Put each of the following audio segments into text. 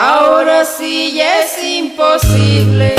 Ahora sí es imposible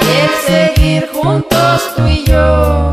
el seguir juntos tú y yo.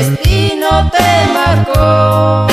destino te marcó.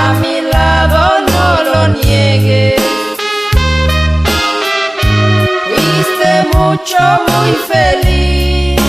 A mi lado no lo niegues. Fuiste mucho, muy feliz.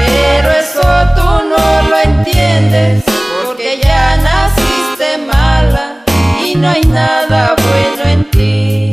Pero eso tú no lo entiendes, porque ya naciste mala y no hay nada bueno en ti.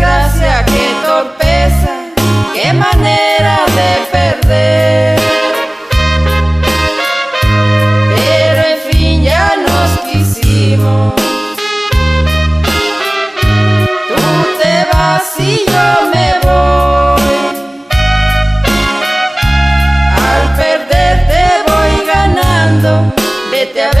Vete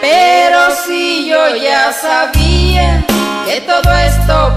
Pero si yo ya sabía que todo esto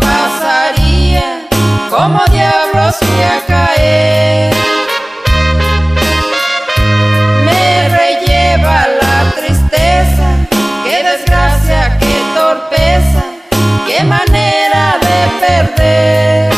manera de perder.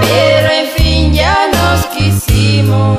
Pero en fin ya nos quisimos.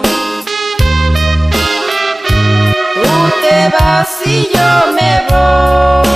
Tú te vas y yo me voy.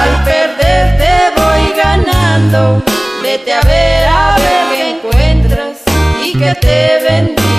Al perder te voy ganando. Vete a ver, a ver qué encuentras y que te bendiga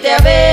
Vete a ver,